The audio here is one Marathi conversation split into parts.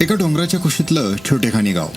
एका डोंगराच्या कुशीतलं छोटेखानी गाव.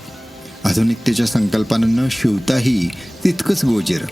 आधुनिकतेच्या संकल्पनांना शिवताही तितकंच गोजेर.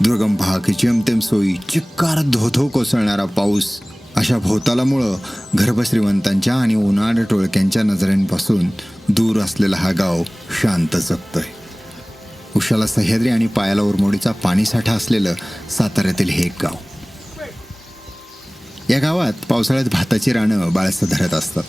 दुर्गम भाग जेमतेम सोयी चिक्कार धोधो कोसळणारा पाऊस अशा भोवतालामुळं गर्भश्रीमंतांच्या आणि उन्हाळ टोळक्यांच्या नजरेंपासून दूर असलेला हा गाव शांत जगतोय. उशाला सह्याद्री आणि पायाला उरमोडीचा पाणीसाठा असलेलं साताऱ्यातील हे एक गाव. या गावात पावसाळ्यात भाताची रानं बाळसं धरत असतात.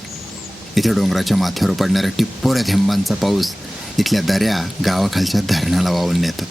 इथे डोंगराच्या माथ्यावर पडणाऱ्या टिप्पोऱ्या थेंबांचा पाऊस इथल्या दऱ्या गावाखालच्या धरणाला वाहून नेतात.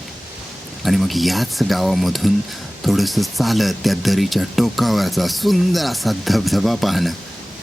आणि मग याच गावामधून थोडंसं चालत त्या दरीच्या टोकावरचा सुंदर असा धबधबा पाहणं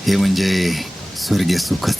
हे म्हणजे स्वर्गीय सुखच.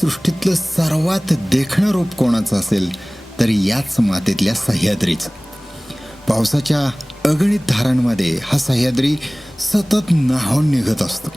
सृष्टीतलं सर्वात देखणं रूप कोणाचं असेल तर याच मातेतल्या सह्याद्रीचं. पावसाच्या अगणित धारांमध्ये हा सह्याद्री सतत नाहून निघत असतो.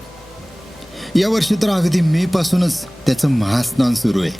यावर्षी तर अगदी मे पासूनच त्याचं महास्नान सुरू आहे.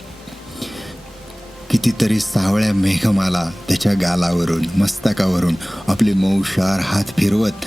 कितीतरी सावळ्या मेघमाला त्याच्या गालावरून मस्तकावरून आपले मऊशार हात फिरवत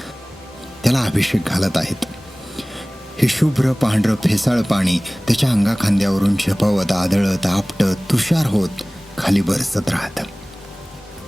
त्याला अभिषेक घालत आहेत. हे शुभ्र पांढरं फेसाळ पाणी त्याच्या अंगाखांद्यावरून झेपावत आदळत आपटत तुषार होत खाली बरसत राहतं.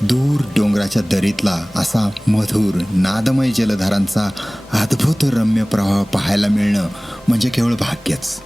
दूर डोंगराच्या दरीतला असा मधुर नादमय जलधारांचा अद्भुत रम्य प्रवाह पाहायला मिळणं म्हणजे केवळ भाग्यच.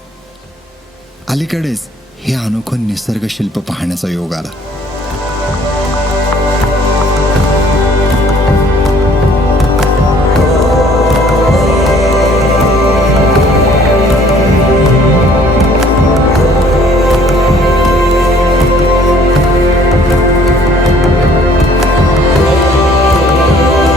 अलीकडेच हे अनोखं निसर्गशिल्प पाहण्याचा योग आला.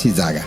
अशीशी जागा.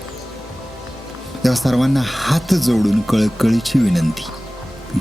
तेव्हा सर्वांना हात जोडून कळकळीची विनंती.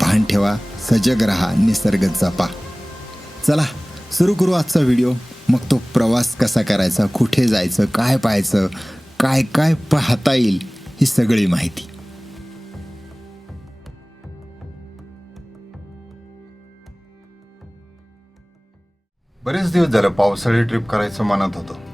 भान ठेवा सजग राहा निसर्ग जपा. चला सुरू करू आजचा व्हिडिओ. मग तो प्रवास कसा करायचा कुठे जायचं काय पाहायचं काय काय पाहता येईल ही सगळी माहिती. बरेच दिवस झालं पावसाळी ट्रिप करायचं मनात होतं.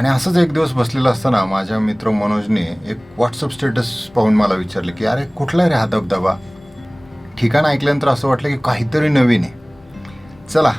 आणि असंच एक दिवस बसलेलं असताना माझ्या मित्र मनोजने एक व्हॉट्सअप स्टेटस पाहून मला विचारले की अरे कुठला रे हा धबधबा ठिकाण ऐकल्यानंतर असं वाटलं की काहीतरी नवीन आहे. चला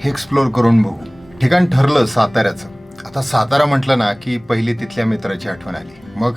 हे एक्सप्लोअर करून बघू. ठिकाण ठरलं साताऱ्याचं. आता सातारा म्हटलं ना की पहिली तिथल्या मित्राची आठवण आली. मग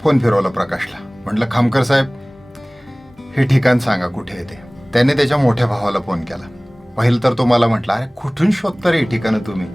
फोन फिरवला प्रकाशला. म्हटलं खामकर साहेब हे ठिकाण सांगा कुठे आहे ते. त्याने त्याच्या मोठ्या भावाला फोन केला. पहिलं तर तो मला म्हटला अरे कुठून शोधता रे ठिकाणं तुम्ही?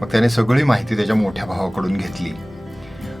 मग त्याने सगळी माहिती त्याच्या मोठ्या भावाकडून घेतली.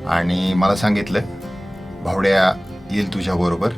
आणि मला सांगितलं भावड्या येईल तुझ्याबरोबर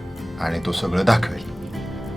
आणि तो सगळं दाखवेल.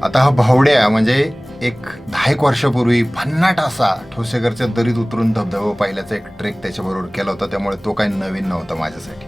आता हा भावड्या म्हणजे एक दहा एक वर्षापूर्वी भन्नाट असा ठोसेकरच्या दरीत उतरून धबधबा पाहिल्याचा एक ट्रेक त्याच्याबरोबर केला होता त्यामुळे तो काही नवीन नव्हता माझ्यासाठी.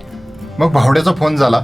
मग भावड्याचा फोन झाला.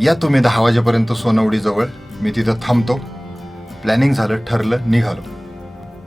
या तुम्ही दहा वाजेपर्यंत सोनवडीजवळ मी तिथं थांबतो. प्लॅनिंग झालं ठरलं निघालो.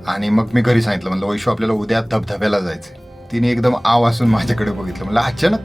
आणि मग मी घरी सांगितलं म्हणलं वैशू आपल्याला उद्या धबधब्याला जायचं तिने एकदम आव असून माझ्याकडे बघितलं. म्हणलं अचानक.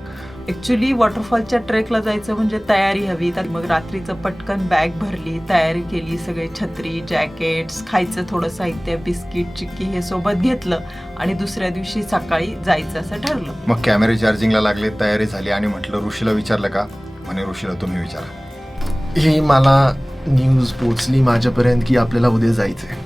ऍक्च्युली वॉटरफॉलच्या ट्रेकला जायचं म्हणजे तयारी हवी. तर मग रात्रीचं पटकन बॅग भरली तयारी केली सगळे छत्री जॅकेट्स खायचं थोडं साहित्य बिस्किट चिक्की हे सोबत घेतलं आणि दुसऱ्या दिवशी सकाळी जायचं असं ठरलं. मग कॅमेरे चार्जिंगला लागले तयारी झाली आणि म्हटलं ऋषीला विचारलं का? म्हणे ऋषीला तुम्ही विचारा. ही मला न्यूज पोचली माझ्यापर्यंत की आपल्याला उद्या जायचं आहे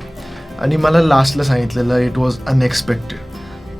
आणि मला लास्टला सांगितलेलं इट वॉज अनएक्सपेक्टेड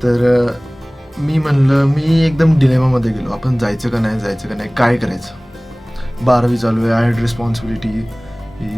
तर मी म्हणलं मी एकदम डिलेमामध्ये गेलो. आपण जायचं का नाही जायचं का नाही काय करायचं? बारावी चालू आहे I had responsibility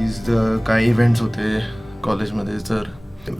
is the काय इव्हेंट्स होते कॉलेजमध्ये तर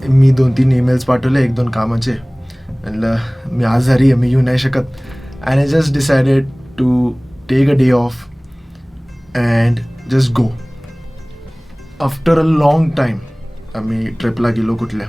मी दोन तीन ईमेल्स पाठवले एक दोन कामाचे. म्हणलं मी आजारी आहे मी येऊ नाही शकत. And I just decided to take a day off and just go after a long time आम्ही ट्रिपला गेलो कुठल्या.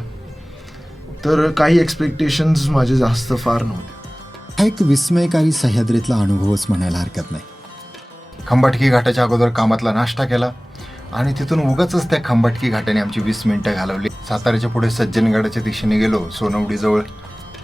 तर काही एक्सपेक्टेशन्स माझे जास्त फार नव्हते. हा एक विस्मयकारी सह्याद्रीतला अनुभवच म्हणायला हरकत नाही. खंबाटकी घाटाच्या अगोदर कामातला नाश्ता केला आणि तिथून उगाच त्या खंबाटकी घाटाने आमची वीस मिनिटं घालवली. साताऱ्याच्या पुढे सज्जनगडाच्या दिशेने गेलो सोनवडीजवळ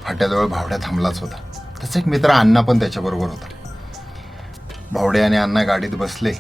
फाट्याजवळ भावड्या थांबलाच होता. त्याचा एक मित्र अण्णा पण त्याच्याबरोबर होता. भावडे आणि अण्णा गाडीत बसले.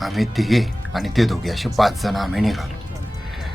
आम्ही तिघे आणि ते दोघे असे पाच जण आम्ही निघालो.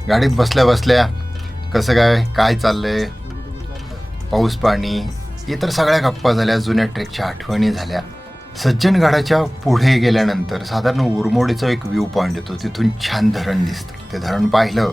गाडीत बसल्या बसल्या कसं काय काय चाललंय? पाऊस पाणी इतर सगळ्या गप्पा झाल्या जुन्या ट्रेकच्या आठवणी झाल्या. सज्जनगडाच्या पुढे गेल्यानंतर साधारण उरमोडीचा एक व्ह्यू पॉईंट येतो. तिथून छान धरण दिसतं. ते धरण पाहिलं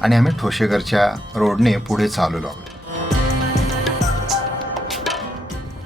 आणि आम्ही ठोशेघरच्या रोडने पुढे चालू लागलो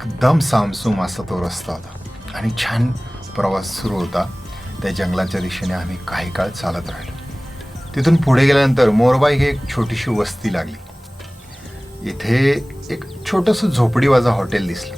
एकदम सामसूम असा तो रस्ता होता. आणि छान प्रवास सुरू होता. त्या जंगलाच्या दिशेने आम्ही काही काळ चालत राहिलो. तिथून पुढे गेल्यानंतर मोरबाई ही एक छोटीशी वस्ती लागली. इथे एक छोटंसं झोपडीवाजा हॉटेल दिसलं.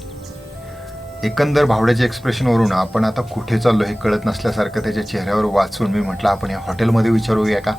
एकंदर भावड्याच्या एक्सप्रेशनवरून आपण आता कुठे चाललो हे कळत नसल्यासारखं त्याच्या चेहऱ्यावर वाचून मी म्हटलं आपण या हॉटेलमध्ये विचारूया का?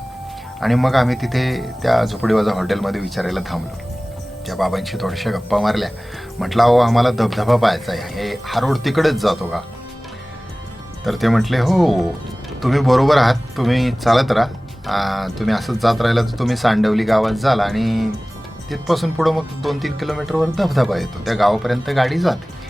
आणि मग आम्ही तिथे त्या झोपडीवाजा हॉटेलमध्ये विचारायला थांबलो. त्या बाबांशी थोड्याशा गप्पा मारल्या. म्हटलं अहो आम्हाला धबधबा पाहायचा आहे. हे हा रोड तिकडेच जातो का? तर ते म्हटले हो तुम्ही बरोबर आहात. तुम्ही चालत राहा. तुम्ही असंच जात राहिला तर तुम्ही सांडवली गावात जाल आणि तिथपासून पुढं मग दोन तीन किलोमीटरवर धबधबा येतो. त्या गावापर्यंत गाडी जाते.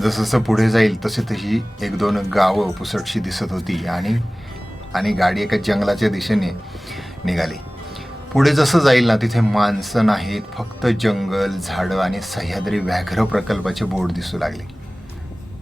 जसं जसं पुढे जाईल तशी तशी एक दोन गावं पुसटशी दिसत होती आणि आणि गाडी एका जंगलाच्या दिशेने निघाली. पुढे जसं जाईल ना तिथे माणसं नाहीत फक्त जंगल झाडं आणि सह्याद्री व्याघ्र प्रकल्पाचे बोर्ड दिसू लागले.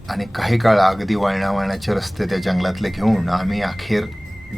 आणि काही काळ अगदी वळणावळणाचे रस्ते त्या जंगलातले घेऊन आम्ही अखेर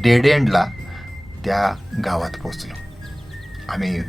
डेड एंडला त्या गावात पोचलो आम्ही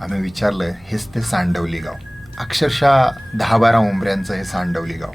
आम्ही विचारलं हेच ते सांडवली गाव. अक्षरशः दहा बारा उंबऱ्यांचं हे सांडवली गाव.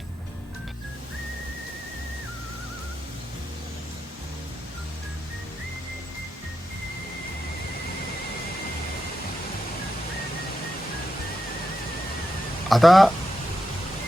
आता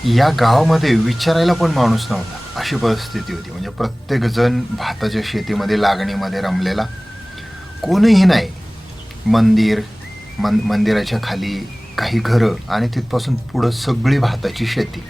या गावामध्ये विचारायला पण माणूस नव्हता. अशी परिस्थिती होती. म्हणजे प्रत्येकजण भाताच्या शेतीमध्ये लागणीमध्ये रमलेला. कोणीही नाही. मंदिर मन मंदिराच्या खाली काही घरं आणि तिथपासून पुढं सगळी भाताची शेती.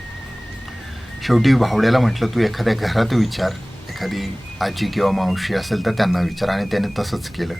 शेवटी भावड्याला म्हटलं तू एखाद्या घरात विचार. एखादी आजी किंवा मावशी असेल तर त्यांना विचार. आणि त्याने तसंच केलं.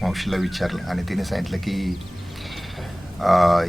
मावशीला विचारलं आणि तिने सांगितलं की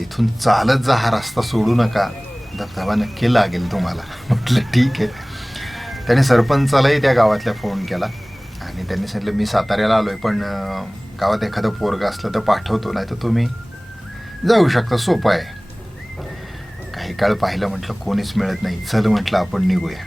इथून चालत जा हा रस्ता सोडू नका. धबधबा नक्की लागेल तुम्हाला. म्हटलं ठीक आहे. त्याने सरपंचालाही त्या गावातल्या फोन केला. आणि त्यांनी सांगितलं मी साताऱ्याला आलो आहे पण गावात एखादं पोरग असलं तर पाठवतो नाही तर तुम्ही जाऊ शकता सोपं आहे. काही काळ पाहिलं म्हटलं कोणीच मिळत नाही. चल म्हटलं आपण निघूया.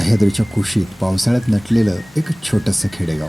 सह्याद्रीच्या कुशीत पावसाळ्यात नटलेलं एक छोटंसं खेडेगाव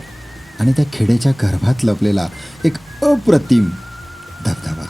आणि त्या खेड्याच्या गर्भात लपलेला एक अप्रतिम धबधबा.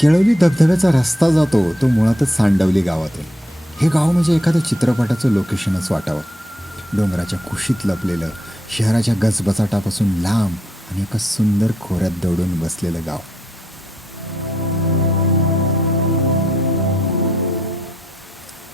केळवली धबधब्याचा रस्ता जातो तो मुळातच सांडवली गावातून. हे गाव म्हणजे एखाद्या चित्रपटाचं लोकेशनच वाटावं. डोंगराच्या कुशीत लपलेलं शहराच्या गजबजाटापासून लांब आणि एका सुंदर खोऱ्यात दौडून बसलेलं गाव.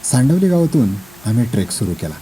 सांडवली गावातून आम्ही ट्रेक सुरू केला.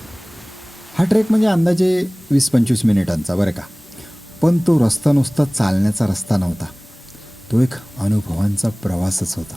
हा ट्रेक म्हणजे अंदाजे वीस पंचवीस मिनिटांचा बरं का. पण तो रस्ता नुसता चालण्याचा रस्ता नव्हता. तो एक अनुभवांचा प्रवासच होता.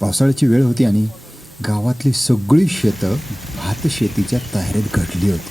पावसाळ्याची वेळ होती आणि गावातली सगळी शेतं भात शेतीच्या तयारीत घडली होती.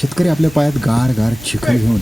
शेतकरी आपल्या पायात गार गार चिखल घेऊन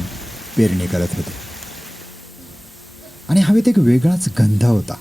पेरणी करत होते. आणि हवेत एक वेगळाच गंध होता.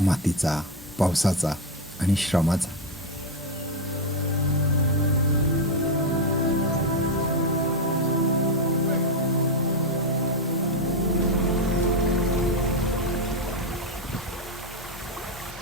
मातीचा पावसाचा आणि श्रमाचा.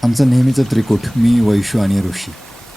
आमचं नेहमीचं त्रिकूट मी वैशू आणि ऋषी.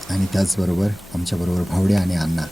आणि त्याचबरोबर आमच्याबरोबर भावडे आणि अण्णा.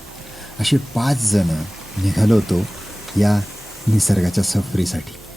असे पाच जणं निघालो होतो या निसर्गाच्या सफरीसाठी.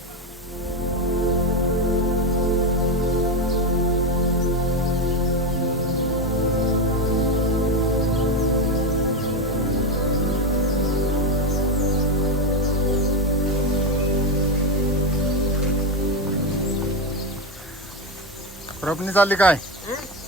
खुरपणी चालली काय?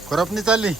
खुरपणी चालली?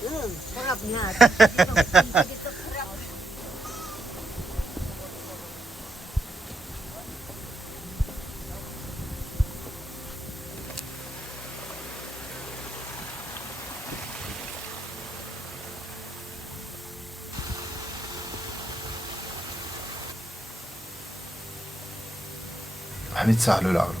आम्ही चालू लागलो.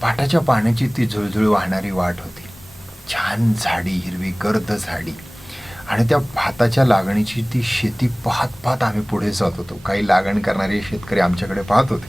पाटाच्या पाण्याची ती झुळझुळ वाहणारी वाट होती. छान झाडी हिरवी गर्द झाडी. आणि त्या भाताच्या लागणीची ती शेती पाहत पाहत आम्ही पुढे जात होतो. काही लागण करणारे शेतकरी आमच्याकडे पाहत होते.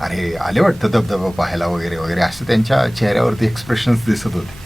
अरे आले वाटतं धबधबा पाहायला वगैरे वगैरे. असं त्यांच्या चेहऱ्यावरती एक्सप्रेशन्स दिसत होते.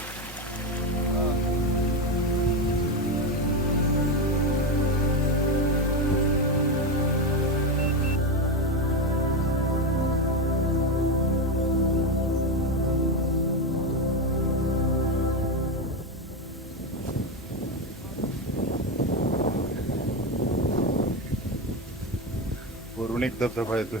वरून एक धबधबा येतोय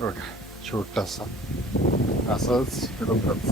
बघा छोटासा. असाच डोंगराच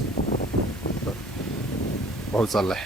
भाऊ चाललाय.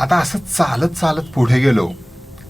आता असं चालत चालत पुढे गेलो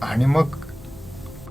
आणि मग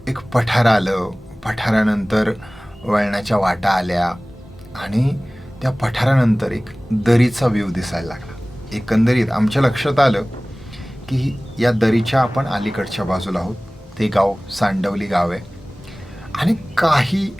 एक पठार आलं. पठारानंतर वळणाच्या वाटा आल्या आणि त्या पठारानंतर एक दरीचा व्ह्यू दिसायला लागला. एकंदरीत आमच्या लक्षात आलं की या दरीच्या आपण अलीकडच्या बाजूला आहोत. ते गाव सांडवली गाव आहे. आणि काही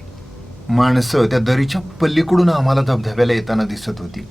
माणसं त्या दरीच्या पल्लीकडून आम्हाला धबधब्याला येताना दिसत होती.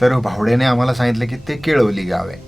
तर भावड्याने आम्हाला सांगितलं की ते केळवली गाव आहे.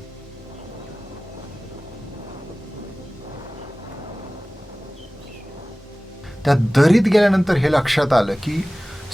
त्या दरीत गेल्यानंतर हे लक्षात आलं की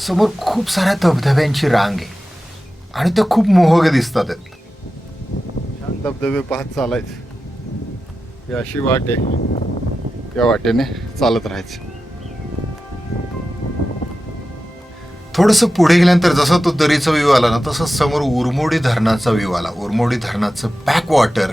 समोर खूप साऱ्या धबधब्यांची रांग आहे. आणि त्या खूप मोहक दिसतात आहेत. छान धबधबे पाहत चालायचे. ही अशी वाट आहे. त्या वाटेने चालत राहायचं. थोडंसं पुढे गेल्यानंतर जसा तो दरीचा व्ह्यू आला ना तसं समोर उरमोडी धरणाचा व्ह्यू आला. उरमोडी धरणाचं बॅक वॉटर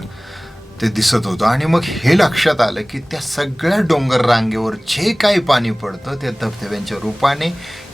ते दिसत होतं. आणि मग हे लक्षात आलं की त्या सगळ्या डोंगर रांगेवर जे काही पाणी पडतं ते धबधब्यांच्या रूपाने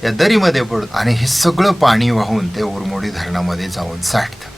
या दरीमध्ये पडतं. आणि हे सगळं पाणी वाहून ते उरमोडी धरणामध्ये जाऊन साठतं.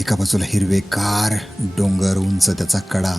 एका बाजूला हिरवेगार डोंगर उंच त्याचा कडा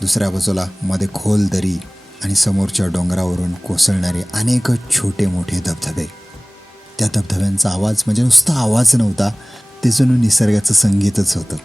दुसऱ्या बाजूला मध्ये खोल दरी आणि समोरच्या डोंगरावरून कोसळणारे अनेक छोटे मोठे धबधबे. त्या धबधब्यांचा आवाज म्हणजे नुसता आवाज नव्हता ते जणू निसर्गाचं संगीतच होतं.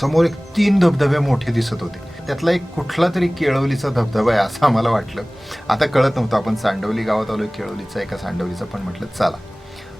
समोर एक तीन धबधबे मोठे दिसत होते. त्यातला एक कुठला तरी केळवलीचा धबधबा आहे असं आम्हाला वाटलं. आता कळत नव्हतं. आपण सांडवली गावात आलो केळवलीचा एका सांडवलीचा पण म्हटलं चला.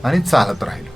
आणि चालत राहिलो.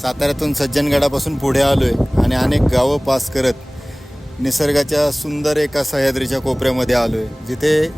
साताऱ्यातून सज्जनगडापासून पुढे आलोय आणि अनेक गावं पास करत निसर्गाच्या सुंदर एका सह्याद्रीच्या कोपऱ्यामध्ये आलोय जिथे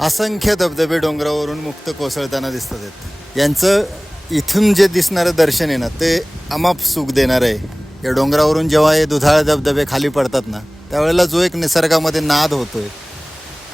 असंख्य धबधबे डोंगरावरून मुक्त कोसळताना दिसतात आहेत. यांचं इथून जे दिसणारं दर्शन आहे ना ते अमाप सुख देणारं आहे. या डोंगरावरून जेव्हा हे दुधाळ धबधबे खाली पडतात ना त्यावेळेला जो एक निसर्गामध्ये नाद होतोय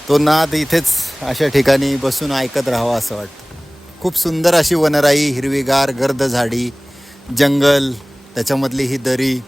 तो नाद इथेच अशा ठिकाणी बसून ऐकत राहावा असं वाटतं. खूप सुंदर अशी वनराई हिरवीगार गर्द झाडी जंगल त्याच्यामधली ही दरी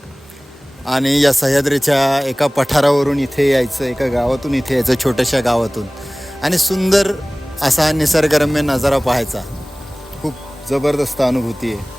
आणि या सह्याद्रीच्या एका पठारावरून इथे यायचं एका गावातून इथे यायचं छोट्याशा गावातून. आणि सुंदर असा निसर्गरम्य नजारा पाहायचा. खूप जबरदस्त अनुभूती आहे.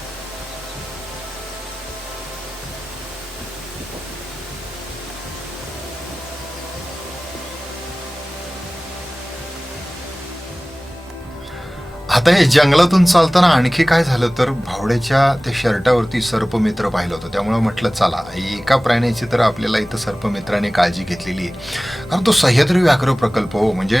आता हे जंगलातून चालताना आणखी काय झालं? तर भावड्याच्या त्या शर्टावरती सर्पमित्र पाहिलं होतं. त्यामुळे म्हटलं चला एका प्राण्याची तर आपल्याला इथं सर्पमित्राने काळजी घेतलेली आहे. कारण तो सह्याद्री व्याघ्र प्रकल्प हो म्हणजे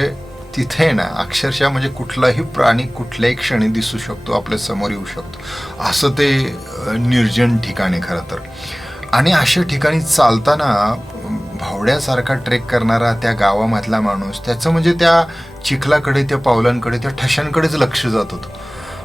तिथे आहे ना अक्षरशः म्हणजे कुठलाही प्राणी कुठल्याही क्षणी दिसू शकतो आपल्यासमोर येऊ शकतो. असं ते निर्जन ठिकाण आहे खरं तर. आणि अशा ठिकाणी चालताना भावड्यासारखा ट्रेक करणारा त्या गावामधला माणूस त्याचं म्हणजे त्या चिखलाकडे त्या पावलांकडे त्या ठशांकडेच लक्ष जात होतं.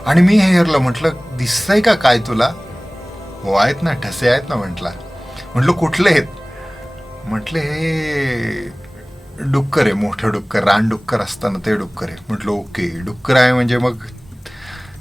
आणि मी हे म्हटलं दिसतंय का काय तुला? हो आहेत ना ठसे आहेत ना म्हटला. म्हटलं कुठले आहेत? म्हटलं हे डुक्कर आहे मोठं डुक्कर रान डुक्कर असताना ते डुक्कर आहे. म्हटलं ओके डुक्कर आहे म्हणजे मग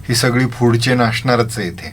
ही सगळी फूडचे नाशणारच आहे इथे.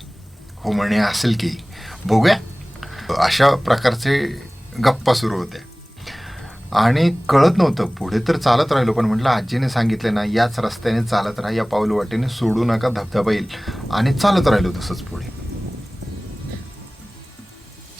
हो म्हणे असेल की. बघूया. अशा प्रकारचे गप्पा सुरू होत्या. आणि कळत नव्हतं. पुढे तर चालत राहिलो पण म्हटलं आजीने सांगितलं ना याच रस्त्याने चालत राहा या पाऊल वाटेने सोडू नका धबधबा येईल. आणि चालत राहिलो तसंच पुढे.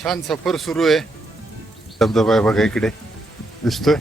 छान सफर सुरू आहे. धबधबा आहे बघा इकडे. दिसतोय.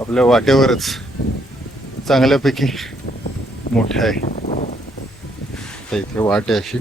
आपल्या वाटेवरच. चांगल्यापैकी मोठा आहे. तर इथे वाट आहे अशी.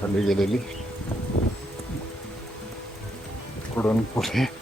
खाली गेलेली. पुढून पुढे.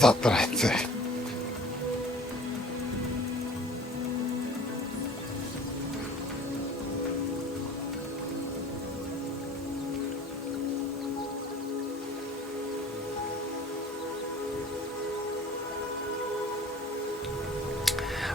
जात राहायचंय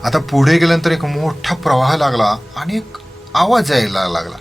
आता पुढे गेल्यानंतर एक मोठा प्रवाह लागला आणि एक आवाज यायला लागला.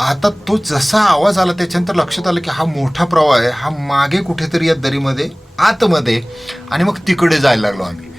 आता तो जसा आवाज आला त्याच्यानंतर लक्षात आलं की हा मोठा प्रवाह आहे. हा मागे कुठेतरी या दरीमध्ये आतमध्ये आणि मग तिकडे जायला लागलो आम्ही.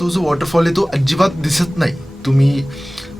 तो जो वॉटरफॉल आहे तो अजिबात दिसत नाही. तुम्ही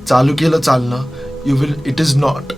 चालू केलं चालणं you will it is not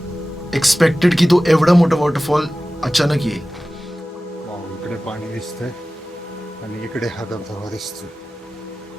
expected की तो एवढा मोठा वॉटरफॉल अचानक येईल. इकडे पाणी दिसतंय आणि इकडे हा धबधबा दिसतोय.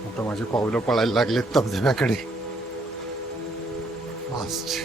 आता माझे पावलं पळायला लागले धबधब्याकडे. Fast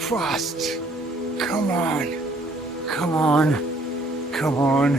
fast come on come on come on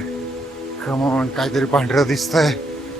on come on come on काहीतरी पांढरं दिसतंय.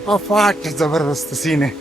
अफाट जबरदस्त सीन आहे.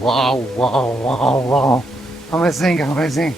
Wow wow wow wow amazing amazing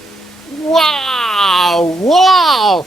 wow wow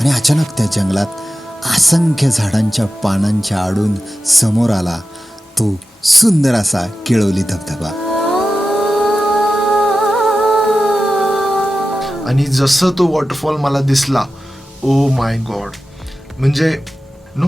आणि अचानक त्या जंगलात असंख्य झाडांच्या पानांच्या आडून समोर आला तो सुंदर असा केळवली धबधबा. आणि जसं तो वॉटरफॉल मला दिसला ओ माय गॉड म्हणजे no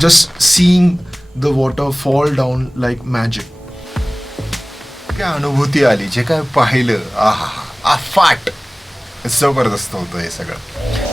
just seeing the waterfall down like magic काय अनुभूती आली? जे काय पाहिलं आहा अफाट जबरदस्त होतं हे सगळं.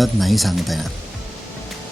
शब्दात नाही सांगता येणार.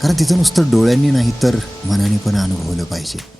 कारण तिथं नुसतं डोळ्यांनी नाही तर मनाने पण अनुभवलं पाहिजे.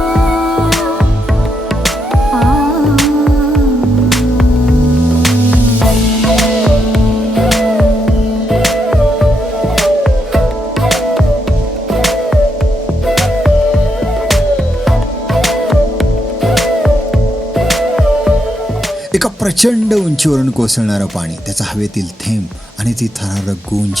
प्रचंड उंचीवरून कोसळणारं पाणी त्याचा हवेतील थेंब आणि ती थरारक गुंज.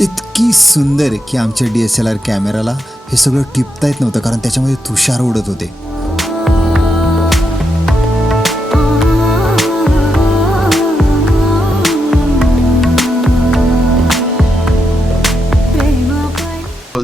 इतकी सुंदर की आमच्या डी एस एल आर कॅमेराला हे सगळं टिपता येत नव्हतं कारण त्याच्यामध्ये तुषार उडत होते.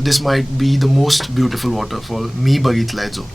This might be the most beautiful waterfall मी बघितलाय जो.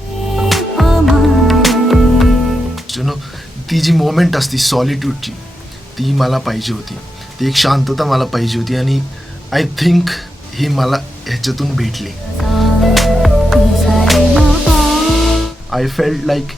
यु नो ती जी मोमेंट असती सॉलिट्यूडची ती मला पाहिजे होती. ती एक शांतता मला पाहिजे होती आणि आय थिंक ही मला ह्याच्यातून भेटली. I felt like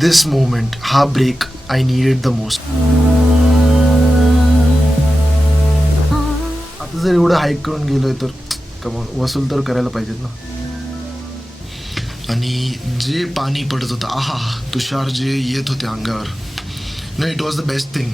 this moment हा break I needed the most आता जर एवढं हाईक करून गेलोय तर कमॉन वसूल तर करायला पाहिजेत ना. आणि जे पाणी पडत होतं आहा तुषार जे येत होते अंगावर. न it was the best thing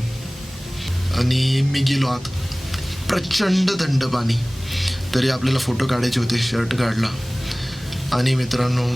आणि मी गेलो आत. प्रचंड थंड पाणी. तरी आपल्याला फोटो काढायचे होते शर्ट काढला. आणि मित्रांनो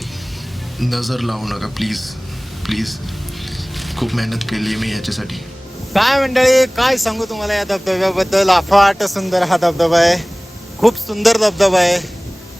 नजर लावू नका प्लीज प्लीज खूप मेहनत केली मी याच्यासाठी. काय मंडळी काय सांगू तुम्हाला या धबधब्याबद्दल? अफाट सुंदर हा धबधबा आहे. खूप सुंदर धबधबा आहे.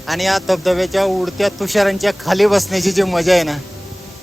आणि या धबधब्याच्या उडत्या तुषारांच्या खाली बसण्याची जी मजा आहे ना.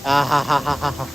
आ हा हा हा हा हा.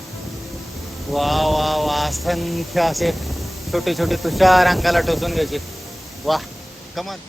वा वा वा. असंख्य असे छोटे छोटे तुषार अंगाला टोचून घ्यायचे. वा. कमाल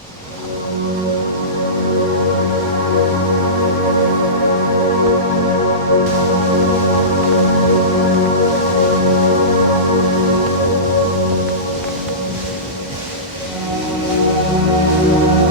आम्ही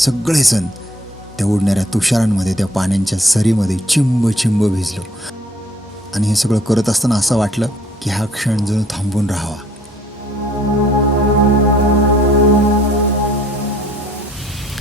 सगळेजण त्या उडणाऱ्या तुषारांमध्ये त्या पाण्यांच्या सरीमध्ये चिंब चिंब भिजलो. आणि हे सगळं करत असताना असं वाटलं की हा क्षण जणू थांबून राहावा.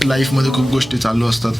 लाईफमध्ये खूप गोष्टी चालू असतात.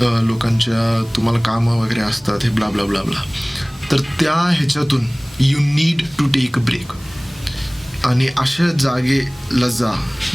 लोकांच्या तुम्हाला कामं वगैरे असतात हे ब्ला ब्ला ब्ला ब्ला. तर त्या ह्याच्यातून you need to take a break आणि अशा जागेला जा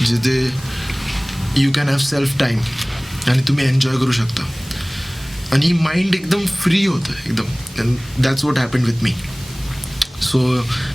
जिथे you can have self time आणि तुम्ही एन्जॉय करू शकता. आणि माइंड एकदम फ्री होतं एकदम. That's what happen with me so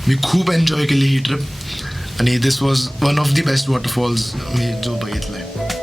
मी खूप एन्जॉय केली ही ट्रिप आणि this was one of the best waterfalls मी जो बघितला आहे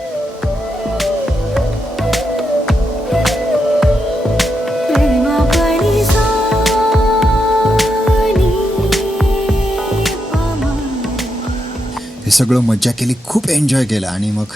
सगळं मज्जा केली खूप एन्जॉय केलं आणि मग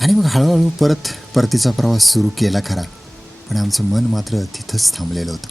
आणि मग हळूहळू परत परतीचा प्रवास सुरू केला खरा. पण आमचं मन मात्र तिथंच थांबलेलं होतं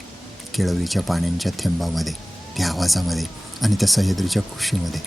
केळवलीच्या पाण्यांच्या थेंबामध्ये त्या आवाजामध्ये आणि त्या सह्याद्रीच्या खुशीमध्ये.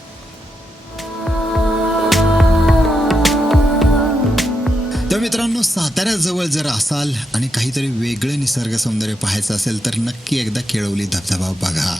तर मित्रांनो साताऱ्याजवळ जर असाल आणि काहीतरी वेगळं निसर्ग सौंदर्य पाहायचं असेल तर नक्की एकदा केळवली धबधबा बघा.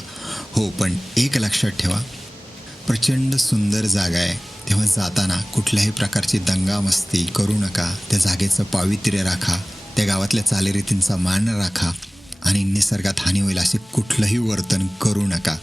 हो पण एक लक्षात ठेवा प्रचंड सुंदर जागा आहे. तेव्हा जाताना कुठल्याही प्रकारची दंगामस्ती करू नका. त्या जागेचं पावित्र्य राखा. त्या गावातल्या चालीरीतींचा मान राखा. आणि निसर्गात हानी होईल असे कुठलंही वर्तन करू नका.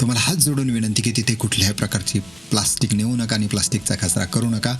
तुम्हाला हात जोडून विनंती की तिथे कुठल्याही प्रकारची प्लास्टिक नेऊ नका आणि प्लास्टिकचा कचरा करू नका.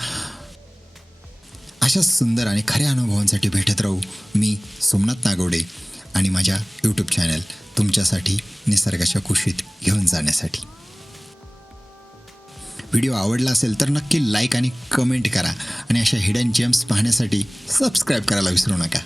अशा सुंदर आणि खऱ्या अनुभवांसाठी भेटत राहू मी सोमनाथ नागोडे आणि माझ्या यूट्यूब चॅनल तुमच्यासाठी निसर्गाच्या कुशीत घेऊन जाण्यासाठी. व्हिडिओ आवडला असेल तर नक्की लाईक आणि कमेंट करा. आणि अशा हिडन जेम्स पाहण्यासाठी सबस्क्राईब करायला विसरू नका.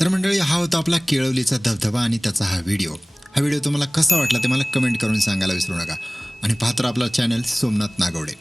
तर मंडळी हा होता आपला केळवलीचा धबधबा आणि त्याचा हा व्हिडिओ. हा व्हिडिओ तुम्हाला कसा वाटला ते मला कमेंट करून सांगायला विसरू नका. आणि पात्र आपला चॅनल सोमनाथ नागवडे.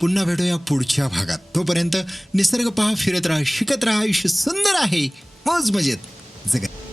पुन्हा भेटूया पुढच्या भागात. तोपर्यंत निसर्ग पहा फिरत राहा शिकत राहा आयुष्य सुंदर आहे. मौज मजेत. जगत.